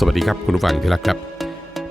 สวัสดีครับคุณผู้ฟังที่รักครับ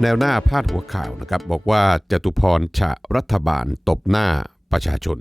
แนวหน้าพาดหัวข่าวนะครับ บอกว่าจตุพรฉะรัฐบาลตบหน้าประชาชน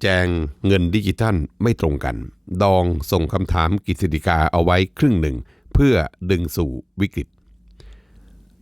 แจงเงินดิจิทัลไม่ตรงกัน ดองส่งคำถามกฤษฎีกาเอาไว้ครึ่งหนึ่ง เพื่อดึงสู่วิกฤต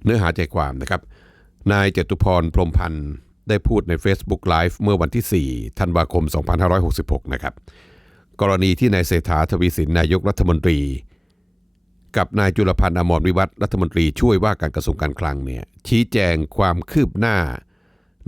เนื้อหาใจความนะครับ นายจตุพรพรมพันธ์ได้พูดใน Facebook Live เมื่อวันที่ 4 ธันวาคม 2566 นะครับ กรณีที่นายเศรษฐาทวีสินนายกรัฐมนตรี กับนายจุลพันธ์อมรวิวัฒน์รัฐมนตรีช่วยว่าการกระทรวงการคลังเนี่ยชี้แจงความคืบหน้า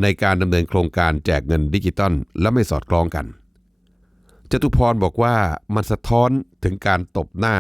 ในการดำเนินโครงการแจกเงินดิจิตอลและไม่สอดคล้องกันจตุพรบอกว่ามันสะท้อนถึงการตบหน้า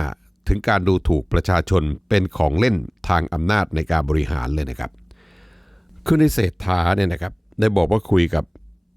ถึงการดูถูกประชาชนเป็นของเล่นทางอำนาจในการบริหารเลยนะครับ คือในเศรษฐาเนี่ยนะครับได้บอกว่าคุยกับ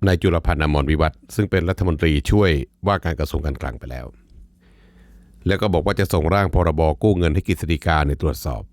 นายจุลพันธ์อมรวิวัฒน์ซึ่งเป็นรัฐมนตรีช่วยว่าการกระทรวงการคลังไปแล้ว แล้วก็บอกว่าจะส่งร่างพรบกู้เงินให้กฤษฎีกาในตรวจสอบ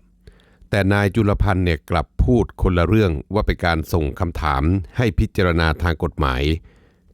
แต่นายจุลพันธ์เนี่ยกลับพูดคนละเรื่องว่าเป็นการส่งคำถามให้พิจารณาทางกฎหมาย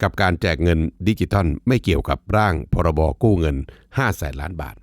กับการแจกเงินดิจิทัลไม่เกี่ยวกับร่างพรบกู้เงิน5แสนล้านบาท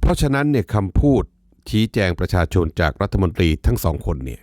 เพราะฉะนั้นเนี่ยคำพูดชี้แจงประชาชนจากรัฐมนตรีทั้งสองคนเนี่ย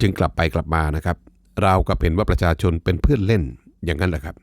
จึงกลับไปกลับมานะครับ เรากับเห็นว่าประชาชนเป็นเพื่อนเล่นอย่างนั้นแหละครับ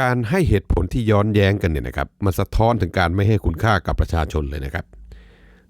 การให้เหตุผลที่ย้อนแย้งกันเนี่ยนะครับมันสะท้อนถึงการไม่ให้คุณค่ากับประชาชนเลยนะครับ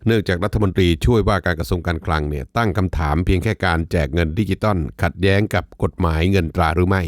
เนื่องจากรัฐมนตรีช่วยว่าการกระทรวงการคลังเนี่ยตั้งคำถามเพียงแค่การแจกเงินดิจิตอลขัดแย้งกับกฎหมายเงินตราหรือไม่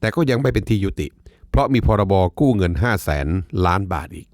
แต่ก็ยังไม่เป็นที่ยุติ เพราะมีพรบกู้เงิน 5 0 0แสนล้านบาทอีก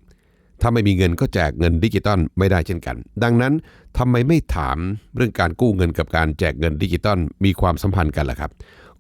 ถ้าไม่มีเงินก็แจกเงินดิจิตอลไม่ได้เช่นกัน ดังนั้นทำไมไม่ถามเรื่องการกู้เงินกับการแจกเงินดิจิตอลมีความสัมพันธ์กันล่ะครับ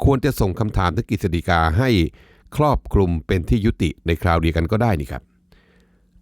ควรจะส่งคำถามถึงกฤษฎีกาให้ ครอบคลุมเป็นที่ยุติในคราวเดียวกันก็ได้นี่ครับ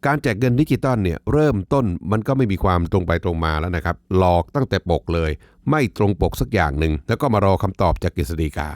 การแจกเงินดิจิตอลเนี่ยเริ่มต้นมันก็ไม่มีความตรงไปตรงมาแล้วนะครับ หลอกตั้งแต่ปกเลย ไม่ตรงปกสักอย่างหนึ่ง แล้วก็มารอคำตอบจากกฤษฎีกา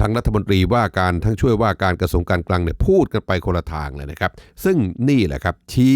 ทั้งรัฐมนตรีว่าการทั้งช่วยว่าการกระทรวงการคลังเนี่ยพูดกันไปคนละทางเลยนะครับ ซึ่งนี่แหละครับชี้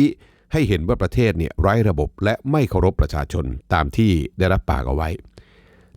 ให้เห็นว่าประเทศเนี่ยไร้ระบบและไม่เคารพประชาชนตามที่ได้รับปากเอาไว้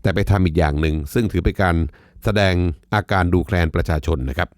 แต่ไปทำอีกอย่างหนึ่ง ซึ่งถือเป็นการแสดงอาการดูแคลนประชาชนนะครับ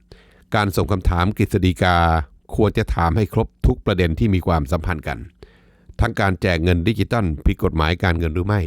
การส่งคำถามกฤษฎีกา ควรจะถามให้ครบทุกประเด็นที่มีความสัมพันธ์กัน ทั้งการแจกเงินดิจิตอลผิดกฎหมายการเงินหรือไม่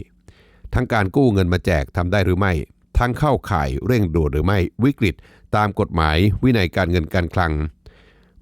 ทั้งการกู้เงินมาแจกทำได้หรือไม่ ทั้งเข้าข่ายเร่งด่วนหรือไม่ วิกฤต ตามกฎหมายวินัยการเงินการคลัง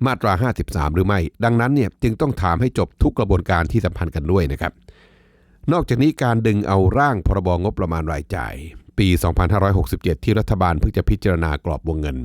มาตรา 53 หรือไม่ ดังนั้นเนี่ยจึงต้องถามให้จบทุกกระบวนการที่สัมพันธ์กันด้วยนะครับ นอกจากนี้การดึงเอาร่างพรบงบประมาณรายจ่าย ปี 2567 ที่รัฐบาลเพิ่งจะพิจารณากรอบวงเงิน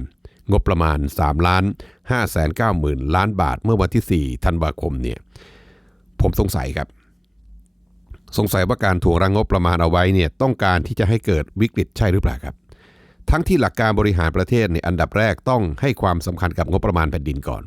งบประมาณ3ล้าน5แสน9หมื่นล้านบาทเมื่อวันที่ 4 ธันวาคมเนี่ยผมสงสัยครับ สงสัยว่าการถ่วงรังงบประมาณเอาไว้เนี่ยต้องการที่จะให้เกิดวิกฤตใช่หรือเปล่าครับ ทั้งที่หลักการบริหารประเทศเนี่ยอันดับแรกต้องให้ความสำคัญกับงบประมาณแผ่นดินก่อน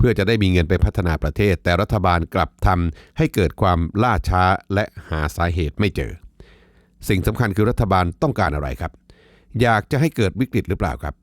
เพื่อจะได้มีเงินไปพัฒนาประเทศ แต่รัฐบาลกลับทำให้เกิดความล่าช้าและหาสาเหตุไม่เจอ สิ่งสำคัญคือรัฐบาลต้องการอะไรครับ อยากจะให้เกิดวิกฤตหรือเปล่าครับ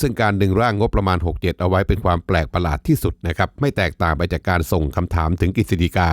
ซึ่งการดึงร่างงบประมาณ 67 เอาไว้เป็นความแปลกประหลาดที่สุดนะครับ ไม่แตกต่างไปจากการส่งคำถามถึงกฤษฎีกา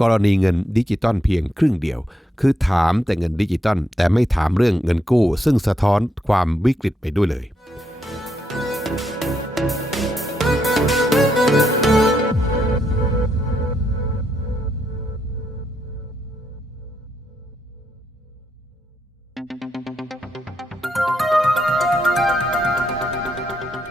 กรณีเงินดิจิตอลเพียงครึ่งเดียว คือถามแต่เงินดิจิตอลแต่ไม่ถามเรื่องเงินกู้ ซึ่งสะท้อนความวิกฤตไปด้วยเลย